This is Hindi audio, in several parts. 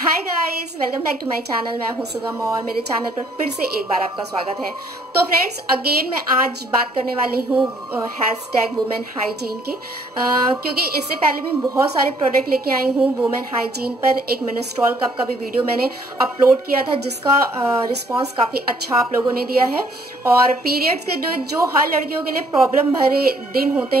Hi guys welcome back to my channel मैं हूँ सुगम और मेरे चैनल पर फिर से एक बार आपका स्वागत है। तो फ्रेंड्स अगेन मैं आज बात करने वाली हूँ हैश टैग वुमेन हाइजीन की। क्योंकि इससे पहले भी बहुत सारे प्रोडक्ट लेके आई हूँ वुमेन हाइजीन पर। एक मिनिस्ट्रॉल कप का भी वीडियो मैंने अपलोड किया था जिसका रिस्पॉन्स काफ़ी अच्छा आप लोगों ने दिया है। और पीरियड्स के जो, जो हर लड़कियों के लिए प्रॉब्लम भरे दिन होते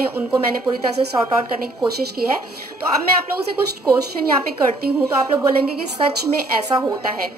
हैं उनको मैंने पूरी तरह से सॉर्ट आउट करने की कोशिश की है। तो अब मैं आप लोगों से कुछ क्वेश्चन यहाँ पे करती हूँ तो आप लोग बोलेंगे कि सच में ऐसा होता है।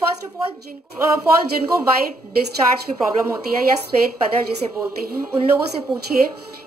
फ़र्स्ट ऑफ़ ऑल जिनको फॉल जिनको वाइट डिस्चार्ज की प्रॉब्लम होती है या स्वेट पदर जिसे बोलते हैं, उन लोगों से पूछिए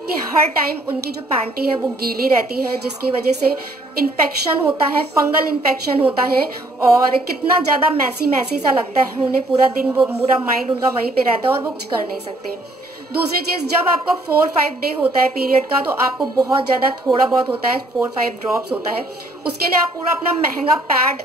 कि हर टाइम उनकी जो पैंटी है वो गीली रहती है, जिसकी वजह से इन्फेक्शन होता है फंगल इन्फेक्शन होता है और कितना ज़्यादा मैसी मैसी सा लगता है, उन्हें पूरा दिन वो, पूरा माइंड उनका वहीं पे रहता है और वो कुछ कर नहीं सकते। दूसरी चीज़, जब आपका फोर फाइव डे होता है पीरियड का तो आपको बहुत ज़्यादा थोड़ा बहुत होता है फोर फाइव ड्रॉप्स होता है। उसके लिए आप पूरा अपना महँगा पैड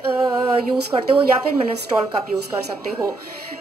यूज़ करते हो या फिर मिनस्ट्रॉल कप यूज़ कर सकते हो।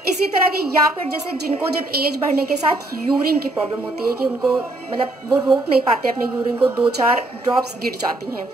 इसी तरह के या फिर जैसे जिनको जब एज बढ़ने के साथ यूरिन की प्रॉब्लम होती है कि उनको मतलब वो रोक नहीं पाते अपने यूरिन को, दो चार ड्रॉप्स गिर जाती हैं।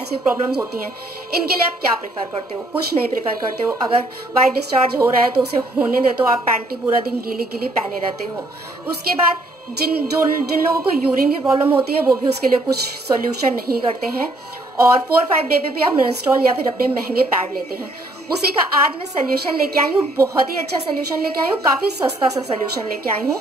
ऐसी प्रॉब्लम्स होती हैं। इनके लिए आप क्या प्रेफर करते हो? कुछ नहीं प्रेफर करते हो। अगर वाइट डिस्चार्ज हो रहा है तो उसे होने दे तो आप पैंटी पूरा दिन गीली गीली पहने रहते हो। उसके बाद जिन, जो, जिन लोगों को यूरिन की प्रॉब्लम होती है, वो भी उसके लिए कुछ सोल्यूशन नहीं करते हैं। और फोर फाइव डे पे भी आप मिनस्ट्रॉल या फिर अपने महँगे पैड लेते हैं। उसी का आज मैं सोल्यूशन लेके आई हूँ, बहुत ही अच्छा सोल्यूशन लेके आई हूँ, काफ़ी सस्ता सा सोल्यूशन लेके आई हूँ।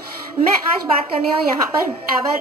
मैं आज बात करने वाली यहाँ पर एवर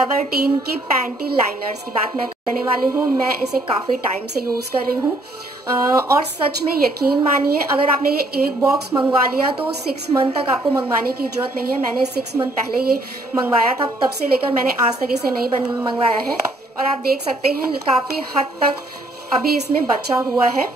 एवरटीन की पैंटी लाइनर्स की बात मैं करने वाली हूँ। मैं इसे काफ़ी टाइम से यूज़ कर रही हूँ। और सच में यकीन मानिए, अगर आपने ये एक बॉक्स मंगवा लिया तो सिक्स मंथ तक आपको मंगवाने की ज़रूरत नहीं है। मैंने सिक्स मंथ पहले ये मंगवाया था, तब से लेकर मैंने आज तक इसे नहीं मंगवाया है। और आप देख सकते हैं, काफ़ी हद तक अभी इसमें बचा हुआ है।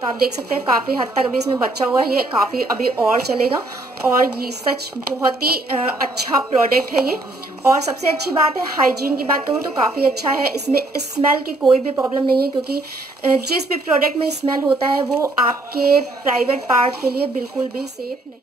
तो आप देख सकते हैं, काफ़ी हद तक अभी इसमें बचा हुआ है। ये काफ़ी अभी और चलेगा और ये सच बहुत ही अच्छा प्रोडक्ट है ये। और सबसे अच्छी बात है हाइजीन की बात करूँ तो काफ़ी अच्छा है। इसमें स्मेल की कोई भी प्रॉब्लम नहीं है क्योंकि जिस भी प्रोडक्ट में स्मेल होता है, वो आपके प्राइवेट पार्ट के लिए बिल्कुल भी सेफ़ नहीं।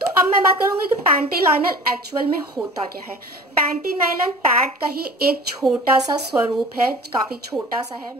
तो अब मैं बात करूँगी कि पैंटी लाइनल एक्चुअल में होता क्या है। पैंटी लाइनर पैड का ही एक छोटा सा स्वरूप है, काफ़ी छोटा सा है।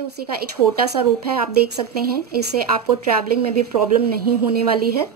उसी का एक छोटा सा रूप है, आप देख सकते हैं। इसे आपको ट्रैवलिंग में भी प्रॉब्लम नहीं होने वाली है।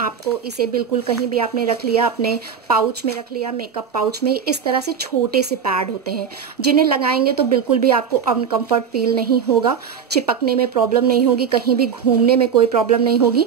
आपको इसे बिल्कुल कहीं भी आपने रख लिया, अपने पाउच में रख लिया मेकअप पाउच में, इस तरह से छोटे से पैड होते हैं। जिन्हें लगाएँगे तो बिल्कुल भी आपको अनकंफर्ट फील नहीं होगा। चिपकने में प्रॉब्लम नहीं होगी, कहीं भी घूमने में कोई प्रॉब्लम नहीं होगी।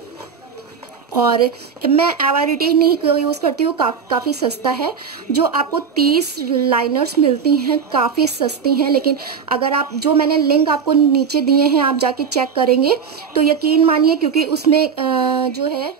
और मैं एवारिटी नहीं यूज़ करती हूँ का, काफ़ी सस्ता है। जो आपको 30 लाइनर्स मिलती हैं काफ़ी सस्ती हैं लेकिन अगर आप जो मैंने लिंक आपको नीचे दिए हैं आप जाके चेक करेंगे तो यकीन मानिए क्योंकि उसमें जो है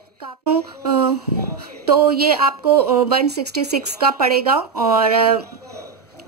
तो ये आपको 166 का पड़ेगा और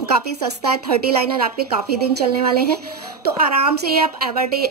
काफ़ी सस्ता है। थर्टी लाइनर आपके काफ़ी दिन चलने वाले हैं। तो आराम से ये आप एवरडे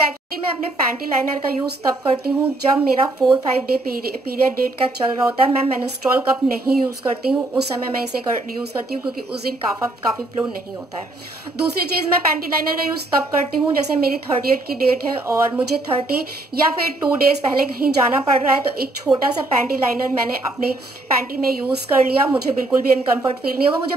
एक्चुअली मैं अपने पैंटी लाइनर का यूज़ तब करती हूँ जब मेरा four five day period date का चल रहा होता है। मैं मेनेस्ट्रॉल कप नहीं यूज़ करती हूँ उस समय मैं इसे कर, यूज़ करती हूँ क्योंकि उस दिन काफा काफ़ी फ्लो नहीं होता है। दूसरी चीज़ मैं पैंटी लाइनर का यूज़ तब करती हूँ जैसे मेरी थर्टी की डेट है और मुझे थर्टी या फिर टू डेज़ पहले कहीं जाना पड़ रहा है तो एक छोटा सा पैंटी लाइनर मैंने अपने पैंटी में यूज़ कर लिया। मुझे बिल्कुल भी अनकंफर्ट फील नहीं होगा। मुझे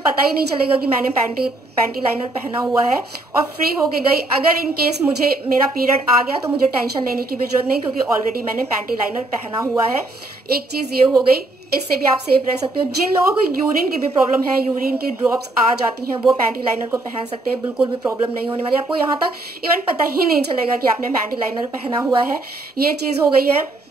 पता ही नहीं चलेगा कि मैंने पैंटी पैंटी लाइनर पहना हुआ है और फ्री होके गई। अगर इन केस मुझे मेरा पीरियड आ गया तो मुझे टेंशन लेने की भी ज़रूरत नहीं, क्योंकि ऑलरेडी मैंने पैंटी लाइनर पहना हुआ है। एक चीज़ ये हो गई, इससे भी आप सेफ़ रह सकते हो। जिन लोगों को यूरिन की भी प्रॉब्लम है यूरिन की ड्रॉप्स आ जाती हैं, वो पैंटी लाइनर को पहन सकते हैं, बिल्कुल भी प्रॉब्लम नहीं होने वाली। आपको यहाँ तक इवन पता ही नहीं चलेगा कि आपने पैंटी लाइनर पहना हुआ है। ये चीज़ हो गई है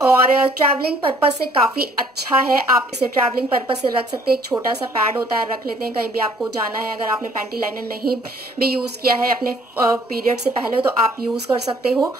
और ट्रैवलिंग पर्पज से काफ़ी अच्छा है। आप इसे ट्रैवलिंग पर्पज से रख सकते हैं। एक छोटा सा पैड होता है, रख लेते हैं। कहीं भी आपको जाना है, अगर आपने पैंटी लाइनर नहीं भी यूज़ किया है अपने पीरियड से पहले तो आप यूज़ कर सकते हो।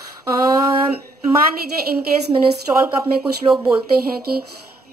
मान लीजिए इनकेस मिनिस्ट्रॉल कप में कुछ लोग बोलते हैं कि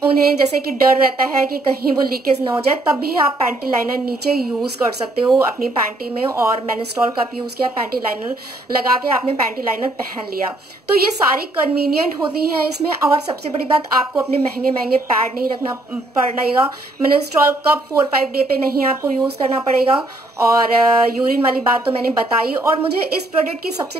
उन्हें जैसे कि डर रहता है कि कहीं वो लीकेज ना हो जाए, तब भी आप पैंटी लाइनर नीचे यूज़ कर सकते हो अपनी पैंटी में और मैंने स्टॉल कप यूज़ किया पैंटी लाइनर लगा के आपने पैंटी लाइनर पहन लिया। तो ये सारी कन्वीनियंट होती है इसमें। और सबसे बड़ी बात, आपको अपने महँगे महँगे पैड नहीं रखना पड़ेगा। मैंने stall cup four five day पे नहीं आपको यूज़ करना पड़ेगा। और यूरिन वाली बात तो मैंने बताई। और मुझे इस प्रोडक्ट की सबसे,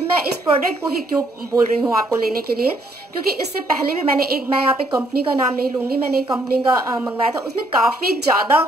मैं इस प्रोडक्ट को ही क्यों बोल रही हूँ आपको लेने के लिए? क्योंकि इससे पहले भी मैंने एक, मैं यहाँ पे कंपनी का नाम नहीं लूँगी। बताऊँगी मैंने कंपनी का मंगवाया था, उसमें काफ़ी ज़्यादा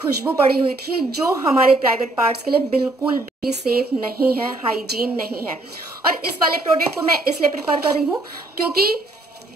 खुशबू पड़ी हुई थी, जो हमारे प्राइवेट पार्ट्स के लिए बिल्कुल भी सेफ़ नहीं है हाइजीन नहीं है। और इस वाले प्रोडक्ट को मैं इसलिए प्रिफर कर रही हूँ, क्योंकि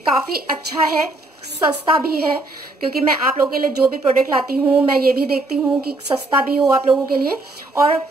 काफ़ी अच्छा है, सस्ता भी है, क्योंकि मैं आप लोगों के लिए जो भी प्रोडक्ट लाती हूँ, मैं ये भी देखती हूँ कि सस्ता भी हो आप लोगों के लिए, और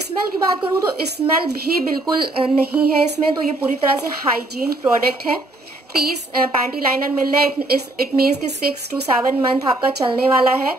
स्मेल की बात करूँ तो स्मेल भी बिल्कुल नहीं है इसमें तो ये पूरी तरह से हाइजीन प्रोडक्ट है। तीस पैंटी लाइनर मिल रहा है इट मीन्स कि सिक्स टू सेवन मंथ आपका चलने वाला है।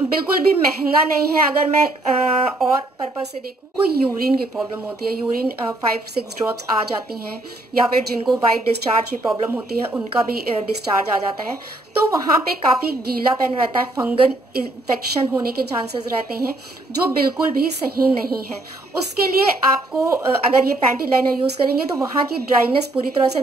बिल्कुल भी महँगा नहीं है अगर मैं आ, और पर्पज से देखूँ कोई यूरिन की प्रॉब्लम होती है यूरिन फाइव सिक्स ड्रॉप्स आ जाती हैं या फिर जिनको वाइट डिस्चार्ज की प्रॉब्लम होती है उनका भी डिस्चार्ज आ जाता है। तो वहाँ पे काफ़ी गीला पेन रहता है फंगल इन्फेक्शन होने के चांसेस रहते हैं जो बिल्कुल भी सही नहीं है। उसके लिए आपको अगर ये पैंटी लाइनर यूज़ करेंगे तो वहाँ की ड्राइनेस पूरी तरह से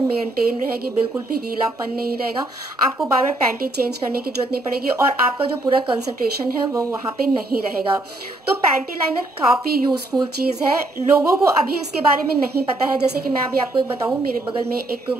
मेनटेन रहेगी बिल्कुल भी गीलापन नहीं रहेगा। आपको बार बार पैंटी चेंज करने की ज़रूरत नहीं पड़ेगी और आपका जो पूरा कंसंट्रेशन है, वो वहाँ पे नहीं रहेगा। तो पैंटी लाइनर काफ़ी यूजफुल चीज़ है। लोगों को अभी इसके बारे में नहीं पता है। जैसे कि मैं अभी आपको एक बताऊँ, मेरे बगल में एक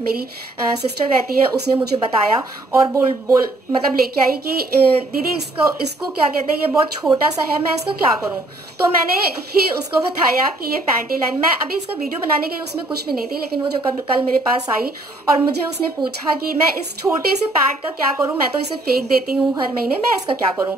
मेरी सिस्टर रहती है उसने मुझे बताया और बोल बोल मतलब लेके आई कि दीदी इसको इसको क्या कहते हैं ये बहुत छोटा सा है मैं इसका क्या करूँ? तो मैंने ही उसको बताया कि ये पैंटी लाइन मैं अभी इसका वीडियो बनाने के लिए उसमें कुछ भी नहीं थी लेकिन वो जो कल, कल मेरे पास आई और मुझे उसने पूछा कि मैं इस छोटे से पैड का क्या करूँ मैं तो इसे फेंक देती हूँ हर महीने मैं इसका क्या करूँ?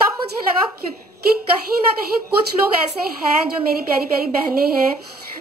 तब मुझे लगा कि कहीं ना कहीं कुछ लोग ऐसे हैं जो मेरी प्यारी प्यारी बहनें हैं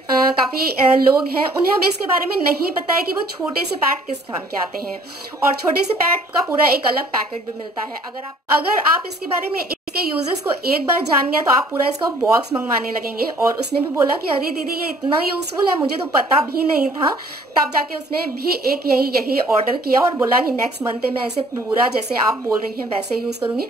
काफ़ी लोग हैं। उन्हें अभी इसके बारे में नहीं पता है कि वो छोटे से पैट किस काम के आते हैं। और छोटे से पैट का पूरा एक अलग पैकेट भी मिलता है। अगर आप अगर आप इसके बारे में इसके यूजेस को एक बार जान गया तो आप पूरा इसका बॉक्स मंगवाने लगेंगे। और उसने भी बोला कि, अरे दीदी, ये इतना यूजफुल है, मुझे तो पता भी नहीं था। तब जाके उसने भी एक यही यही ऑर्डर किया और बोला कि नेक्स्ट मंथ में ऐसे पूरा जैसे आप बोल रही हैं, वैसे यूज़ करूँगी।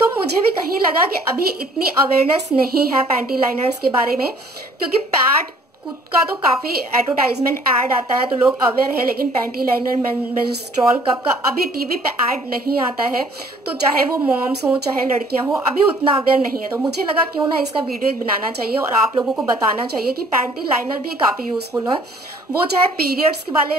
तो मुझे भी कहीं लगा कि अभी इतनी अवेयरनेस नहीं है पैंटी लाइनर्स के बारे में, क्योंकि पैट खुद का तो काफ़ी एडवर्टाइजमेंट एड आता है तो लोग अवेयर है, लेकिन पैंटी लाइनर मेंस्ट्रॉल कप का अभी टीवी पे एड नहीं आता है। तो चाहे वो मॉम्स हो, चाहे लड़कियाँ हो, अभी उतना अवेयर नहीं है। तो मुझे लगा क्यों ना इसका वीडियो बनाना चाहिए और आप लोगों को बताना चाहिए कि पैंटी लाइनर भी काफ़ी यूजफुल है। वो चाहे पीरियड्स वाले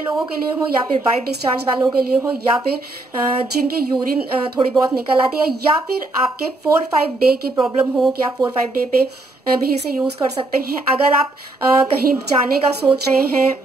लोगों के लिए हो, या फिर वाइट डिस्चार्ज वालों के लिए हो, या फिर जिनकी यूरिन थोड़ी बहुत निकल आती है, या फिर आपके फोर फाइव डे की प्रॉब्लम हो आप फोर फाइव डे पे भी इसे यूज़ कर सकते हैं। अगर आप आ, कहीं जाने का सोच रहे हैं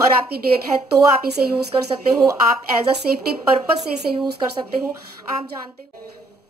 और आपकी डेट है तो आप इसे यूज़ कर सकते हो। आप एज अ सेफ्टी पर्पज से इसे यूज़ कर सकते हो। आप जानते हो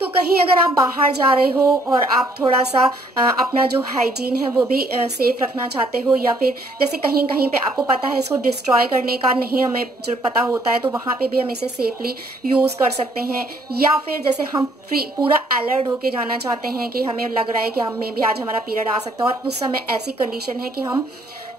तो कहीं अगर आप बाहर जा रहे हो और आप थोड़ा सा आ, अपना जो हाइजीन है वो भी सेफ़ रखना चाहते हो या फिर जैसे कहीं कहीं पे आपको पता है इसको डिस्ट्रॉय करने का नहीं हमें जो पता होता है तो वहाँ पे भी हम इसे सेफली यूज़ कर सकते हैं। या फिर जैसे हम फ्री पूरा अलर्ट होके जाना चाहते हैं कि हमें लग रहा है कि हमें भी आज हमारा पीरियड आ सकता है और उस समय ऐसी कंडीशन है कि हम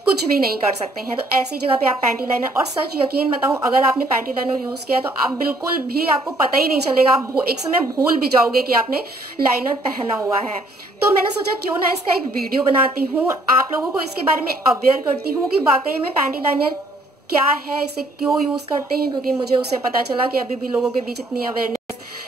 कुछ भी नहीं कर सकते हैं। तो ऐसी जगह पे आप पैंटी लाइनर और सच यकीन बताऊँ, अगर आपने पैंटी लाइनर यूज़ किया तो आप बिल्कुल भी आपको पता ही नहीं चलेगा। आप एक समय भूल भी जाओगे कि आपने लाइनर पहना हुआ है। तो मैंने सोचा, क्यों ना इसका एक वीडियो बनाती हूँ। आप लोगों को इसके बारे में अवेयर करती हूँ कि वाकई में पैंटी लाइनर क्या है, इसे क्यों यूज़ करते हैं, क्योंकि मुझे उससे पता चला कि अभी भी लोगों के बीच इतनी अवेयरनेस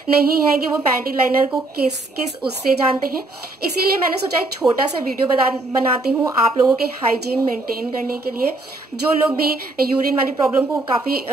नहीं है कि वो पैंटी लाइनर को किस किस उससे जानते हैं। इसीलिए मैंने सोचा एक छोटा सा वीडियो बनाती हूँ आप लोगों के हाइजीन मेंटेन करने के लिए। जो लोग भी यूरिन वाली प्रॉब्लम को काफ़ी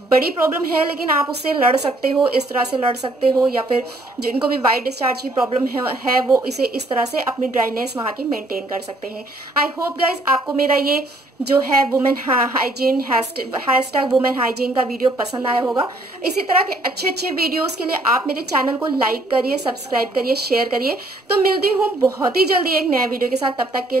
बड़ी प्रॉब्लम है लेकिन आप उससे लड़ सकते हो इस तरह से लड़ सकते हो या फिर जिनको भी वाइट डिस्चार्ज की प्रॉब्लम है, है वो इसे इस तरह से अपनी ड्राइनेस वहाँ की मेंटेन कर सकते हैं। आई होप गाइज़ आपको मेरा ये जो है women hygiene hashtag women hygiene का वीडियो पसंद आया होगा। इसी तरह के अच्छे अच्छे वीडियोस के लिए आप मेरे चैनल को लाइक करिए सब्सक्राइब करिए शेयर करिए। तो मिलती हूँ बहुत ही जल्दी एक नया वीडियो के साथ। तब तक के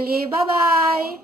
लिए बाय बाय